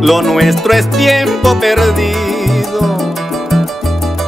nuestro es tiempo perdido,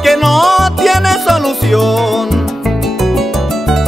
que no tiene solución.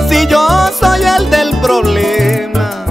Si yo soy el del problema,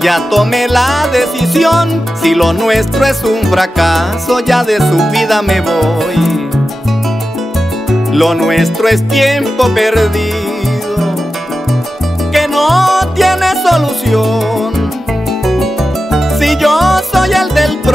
ya tomé la decisión. Si lo nuestro es un fracaso, ya de su vida me voy. Lo nuestro es tiempo perdido,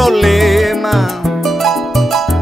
problema,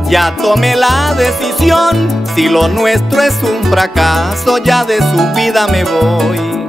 ya tomé la decisión. Si lo nuestro es un fracaso, ya de su vida me voy.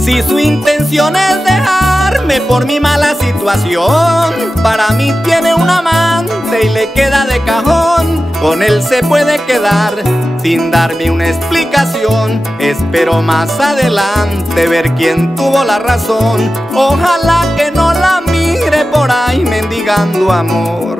Si su intención es dejarme por mi mala situación, para mí tiene un amante y le queda de cajón. Con él se puede quedar sin darme una explicación. Espero más adelante ver quién tuvo la razón. Ojalá que no la mire por ahí mendigando amor.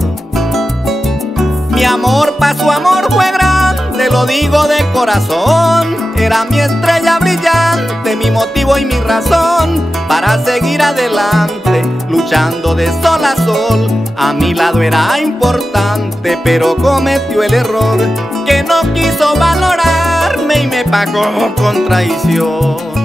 Mi amor pa' su amor fue grande, lo digo de corazón. Era mi estrella brillante, mi motivo y mi razón para seguir adelante, luchando de sol a sol. A mi lado era importante, pero cometió el error que no quiso valorarme y me pagó con traición.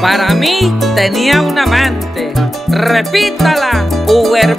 Para mí tenía un amante. Repítala, Uber.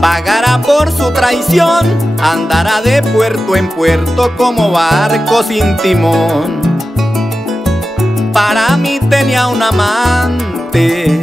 Pagará por su traición, andará de puerto en puerto como barco sin timón. Para mí tenía un amante.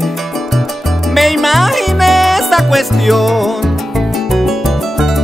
Me imaginé esa cuestión.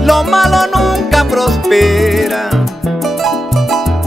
Lo malo nunca prospera.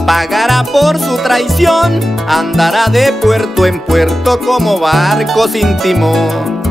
Pagará por su traición, andará de puerto en puerto como barco sin timón.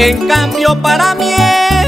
En cambio para mí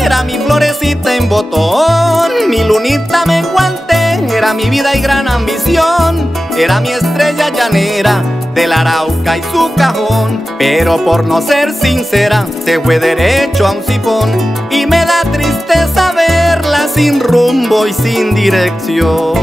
era mi florecita en botón, mi lunita menguante, era mi vida y gran ambición, era mi estrella llanera del Arauca y su cajón, pero por no ser sincera se fue derecho a un sifón. Y me da tristeza verla sin rumbo y sin dirección.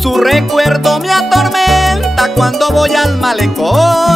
Su recuerdo me atormenta cuando voy al malecón,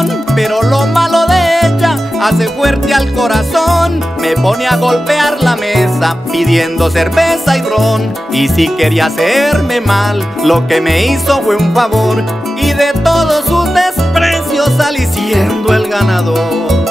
hace fuerte al corazón. Me pone a golpear la mesa pidiendo cerveza y ron. Y si quería hacerme mal, lo que me hizo fue un favor. Y de todos sus desprecios salí siendo el ganador.